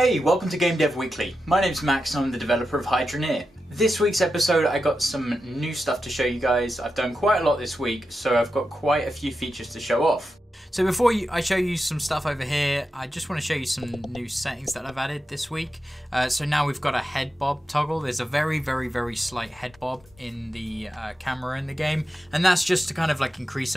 Hey, welcome to Game Dev Weekly. My name's Max and I'm the developer of Hydroneer. This week's episode, I got some new stuff to show you guys. I've done quite a lot this week, so I've got quite a few features to show off. So before you, I show you some stuff over here, I just want to show you some new settings that I've added this week. Uh, so now we've got a head bob toggle. There's a very, very, very slight head bob in the uh, camera in the game. And that's just to kind of like increase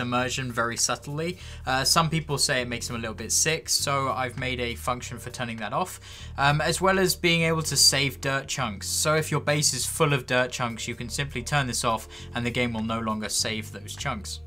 immersion very subtly. Uh, some people say it makes them a little bit sick, so I've made a function for turning that off. Um, as well as being able to save dirt chunks. So if your base is full of dirt chunks, you can simply turn this off and the game will no longer save those chunks.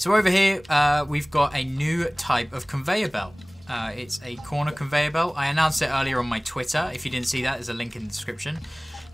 So over here, uh, we've got a new type of conveyor belt. Uh, it's a corner conveyor belt. I announced it earlier on my Twitter. If you didn't see that, there's a link in the description.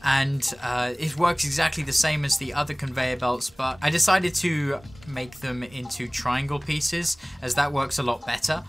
And uh, it works exactly the same as the other conveyor belts, but I decided to make them into triangle pieces, as that works a lot better.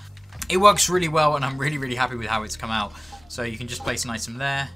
It works really well, and I'm really, really happy with how it's come out. So you can just place an item there,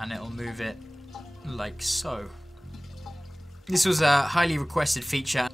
and it'll move it like so. This was a highly requested feature.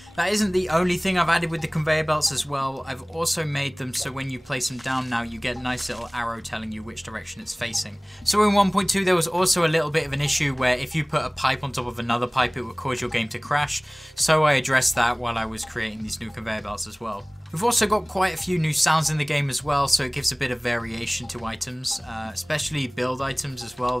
That isn't the only thing I've added with the conveyor belts as well. I've also made them so when you place them down now, you get a nice little arrow telling you which direction it's facing. So in 1.2, there was also a little bit of an issue where if you put a pipe on top of another pipe, it would cause your game to crash. So I addressed that while I was creating these new conveyor belts as well. We've also got quite a few new sounds in the game as well, so it gives a bit of variation to items, uh, especially build items as well,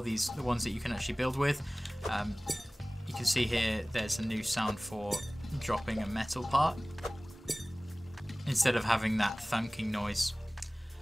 these the ones that you can actually build with. Um, you can see here there's a new sound for dropping a metal part instead of having that thunking noise.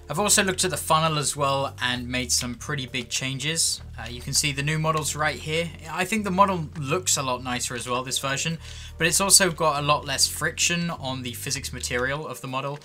I've also looked at the funnel as well and made some pretty big changes. Uh, you can see the new models right here. I think the model looks a lot nicer as well, this version, but it's also got a lot less friction on the physics material of the model.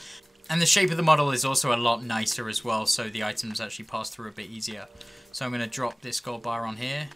And the shape of the model is also a lot nicer as well, so the items actually pass through a bit easier. So I'm going to drop this gold bar on here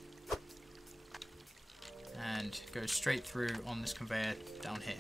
and go straight through on this conveyor down here.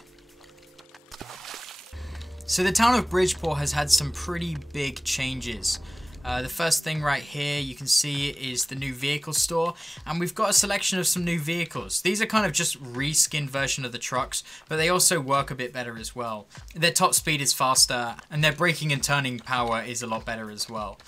So the town of Bridgeport has had some pretty big changes. Uh, the first thing right here you can see is the new vehicle store and we've got a selection of some new vehicles. These are kind of just reskinned version of the trucks but they also work a bit better as well. Their top speed is faster and their braking and turning power is a lot better as well.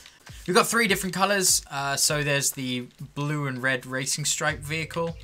We've got three different colors uh, so there's the blue and red racing stripe vehicle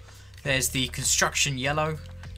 there's the construction yellow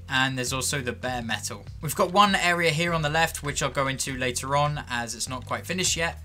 and there's also the bare metal. We've got one area here on the left which I'll go into later on as it's not quite finished yet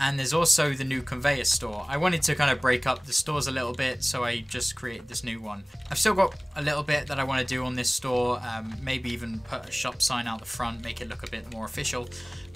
and there's also the new conveyor store. I wanted to kind of break up the stores a little bit so I just created this new one. I've still got a little bit that I want to do on this store, um, maybe even put a shop sign out the front, make it look a bit more official,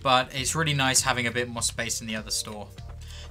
but it's really nice having a bit more space in the other store.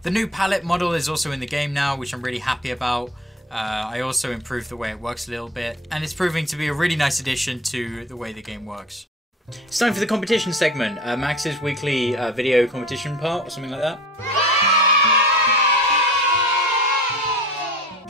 The new pallet model is also in the game now, which I'm really happy about. Uh, I also improved the way it works a little bit, and it's proving to be a really nice addition to the way the game works. It's time for the competition segment, uh, Max's weekly uh, video competition part, or something like that.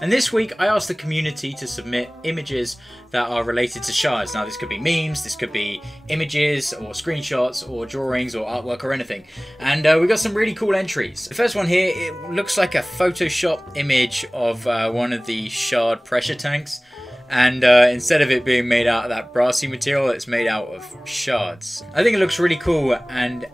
And this week I asked the community to submit images that are related to shards. Now this could be memes, this could be images or screenshots or drawings or artwork or anything. And uh, we got some really cool entries. The first one here, it looks like a Photoshop image of uh, one of the shard pressure tanks and uh, instead of it being made out of that brassy material, it's made out of shards. I think it looks really cool, and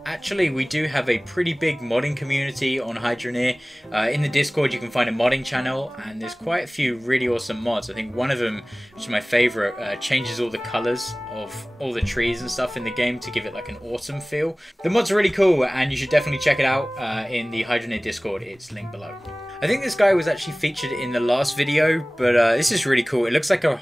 actually we do have a pretty big modding community on Hydroneer. Uh, in the Discord you can find a modding channel, and there's quite a few really awesome mods. I think one of them, which is my favourite, uh, changes all the colours of all the trees and stuff in the game to give it like an autumn feel. The mod's are really cool, and you should definitely check it out uh, in the Hydroneer Discord, it's linked below. I think this guy was actually featured in the last video, but uh, this is really cool. It looks like a,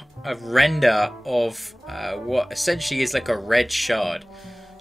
a render of uh, what essentially is like a red shard.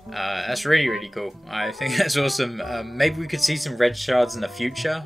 Uh, that's really, really cool. I think that's awesome. Um, maybe we could see some red shards in the future.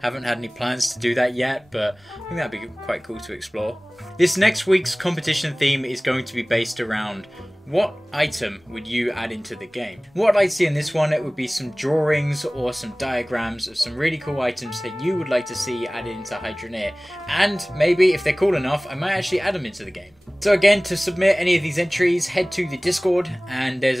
Haven't had any plans to do that yet, but I think that'd be quite cool to explore. This next week's competition theme is going to be based around what item would you add into the game? What I'd see in this one, it would be some drawings or some diagrams of some really cool items that you would like to see added into Hydroneer. And maybe, if they're cool enough, I might actually add them into the game. So again, to submit any of these entries, head to the Discord and there's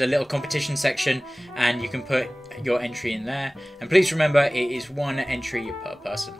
a little competition section and you can put your entry in there. And please remember, it is one entry per person.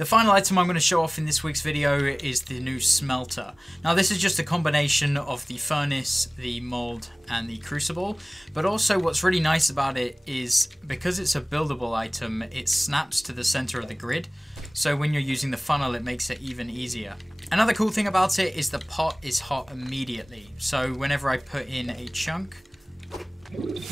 The final item I'm going to show off in this week's video is the new smelter. Now this is just a combination of the furnace, the mold and the crucible, but also what's really nice about it is because it's a buildable item, it snaps to the center of the grid. So when you're using the funnel, it makes it even easier. Another cool thing about it is the pot is hot immediately. So whenever I put in a chunk,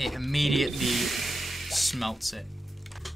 it immediately smelts it.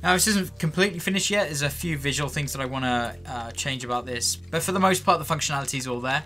Now this isn't completely finished yet, there's a few visual things that I want to uh, change about this, but for the most part the functionality is all there.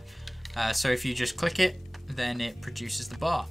Uh, so if you just click it, then it produces the bar.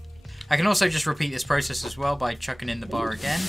I can also just repeat this process as well by chucking in the bar again.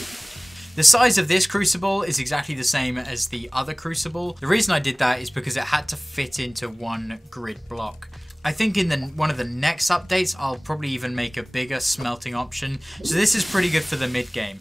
The size of this crucible is exactly the same as the other crucible. The reason I did that is because it had to fit into one grid block. I think in the one of the next updates, I'll probably even make a bigger smelting option. So this is pretty good for the mid game.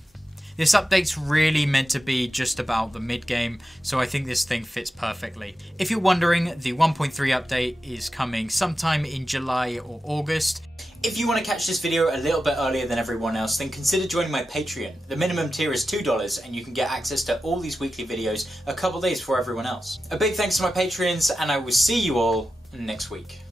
This update's really meant to be just about the mid game, so I think this thing fits perfectly. If you're wondering, the 1.3 update is coming sometime in July or August. If you want to catch this video a little bit earlier than everyone else, then consider joining my Patreon. The minimum tier is $2 and you can get access to all these weekly videos a couple days before everyone else. A big thanks to my Patreons and I will see you all next week.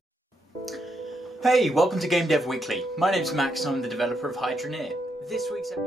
Hey, welcome to Game Dev Weekly. My name's Max and I'm the developer of Hydroneer. This week's episode